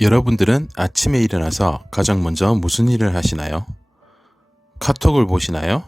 여러분들은 아침에 일어나서 가장 먼저 무슨 일을 하시나요? 카톡을 보시나요?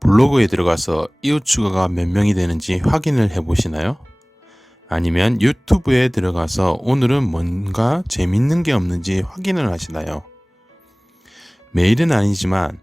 블로그에 들어가서 이웃 추가가 몇 명이 되는지 확인을 해 보시나요? 아니면 유튜브에 들어가서 오늘은 뭔가 재밌는 게 없는지 확인을 하시나요? 매일은 아니지만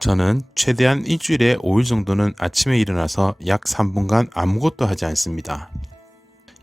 저는 최대한 일주일에 5일 정도는 아침에 일어나서 약 3분간 아무것도 하지 않습니다.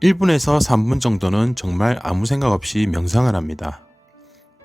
1분에서 3분 정도는 정말 아무 생각 없이 명상을 합니다.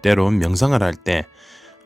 때론 명상을 할 때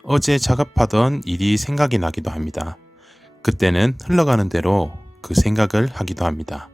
어제 작업하던 일이 생각이 나기도 합니다. 그때는 흘러가는 대로 그 생각을 하기도 합니다.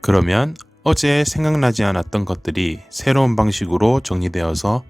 그러면 어제 생각나지 않았던 것들이 새로운 방식으로 정리되어서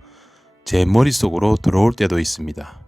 제 머릿속으로 들어올 때도 있습니다.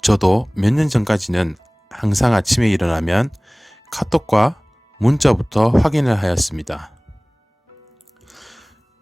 저도 몇 년 전까지는 항상 아침에 일어나면 카톡과 문자부터 확인을 하였습니다.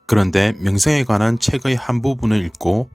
그런데 명상에 관한 책의 한 부분을 읽고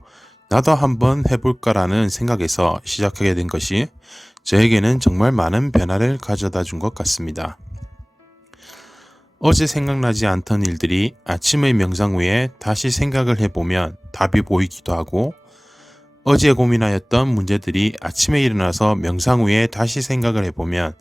나도 한번 해볼까라는 생각에서 시작하게 된 것이 저에게는 정말 많은 변화를 가져다 준 것 같습니다. 어제 생각나지 않던 일들이 아침의 명상 후에 다시 생각을 해보면 답이 보이기도 하고 어제 고민하였던 문제들이 아침에 일어나서 명상 후에 다시 생각을 해보면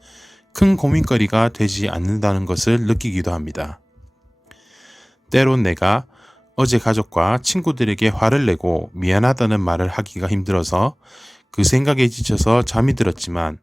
큰 고민거리가 되지 않는다는 것을 느끼기도 합니다. 때론 내가 어제 가족과 친구들에게 화를 내고 미안하다는 말을 하기가 힘들어서 그 생각에 지쳐서 잠이 들었지만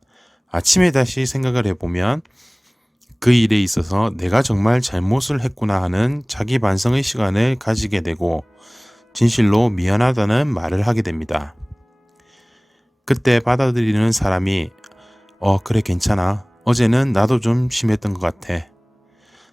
아침에 다시 생각을 해보면 그 일에 있어서 내가 정말 잘못을 했구나 하는 자기 반성의 시간을 가지게 되고 진실로 미안하다는 말을 하게 됩니다. 그때 받아들이는 사람이 어, 그래, 괜찮아. 어제는 나도 좀 심했던 것 같아.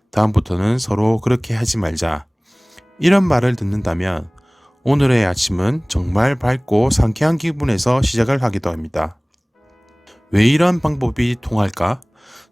다음부터는 서로 그렇게 하지 말자. 이런 말을 듣는다면 오늘의 아침은 정말 밝고 상쾌한 기분에서 시작을 하기도 합니다. 왜 이런 방법이 통할까?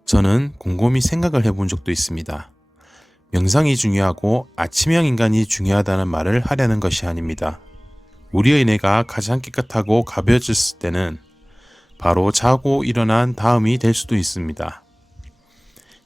저는 곰곰이 생각을 해본 적도 있습니다. 명상이 중요하고 아침형 인간이 중요하다는 말을 하려는 것이 아닙니다. 우리의 뇌가 가장 깨끗하고 가벼워졌을 때는 바로 자고 일어난 다음이 될 수도 있습니다.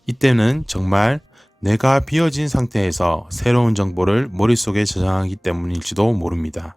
이때는 정말 뇌가 비어진 상태에서 새로운 정보를 머릿속에 저장하기 때문일지도 모릅니다.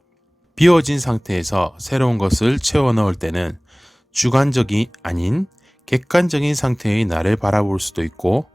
비어진 상태에서 새로운 것을 채워 넣을 때는 주관적이 아닌 객관적인 상태의 나를 바라볼 수도 있고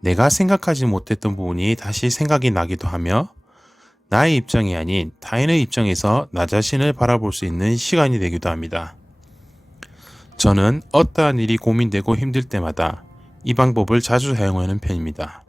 내가 생각하지 못했던 부분이 다시 생각이 나기도 하며 나의 입장이 아닌 타인의 입장에서 나 자신을 바라볼 수 있는 시간이 되기도 합니다. 저는 어떠한 일이 고민되고 힘들 때마다 이 방법을 자주 사용하는 편입니다.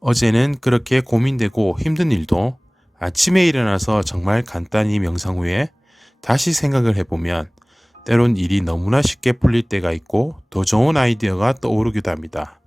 어제는 그렇게 고민되고 힘든 일도 아침에 일어나서 정말 간단히 명상 후에 다시 생각을 해보면 때론 일이 너무나 쉽게 풀릴 때가 있고 더 좋은 아이디어가 떠오르기도 합니다.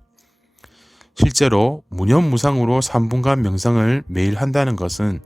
실제로 무념무상으로 3분간 명상을 매일 한다는 것은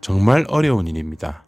정말 어려운 일입니다.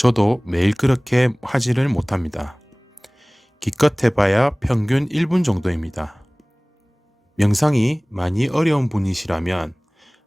저도 매일 그렇게 하지를 못합니다. 기껏 해봐야 평균 1분 정도입니다. 명상이 많이 어려운 분이시라면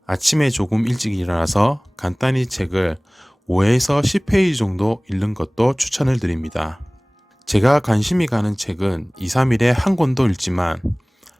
아침에 조금 일찍 일어나서 간단히 책을 5에서 10페이지 정도 읽는 것도 추천을 드립니다. 제가 관심이 가는 책은 2, 3일에 한 권도 읽지만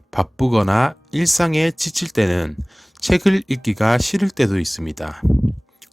바쁘거나 일상에 지칠 때는 책을 읽기가 싫을 때도 있습니다.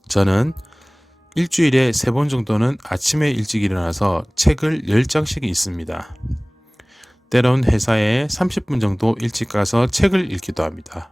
저는 일주일에 세 번 정도는 아침에 일찍 일어나서 책을 10장씩 읽습니다. 때론 회사에 30분 정도 일찍 가서 책을 읽기도 합니다.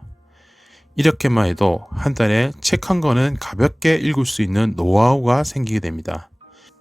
이렇게만 해도 한 달에 책 한 권은 가볍게 읽을 수 있는 노하우가 생기게 됩니다.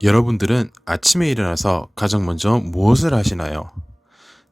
여러분들은 아침에 일어나서 가장 먼저 무엇을 하시나요?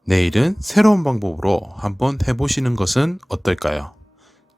내일은 새로운 방법으로 한번 해보시는 것은 어떨까요?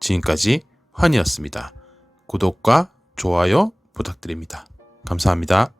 지금까지 환이었습니다. 구독과 좋아요 부탁드립니다. 감사합니다.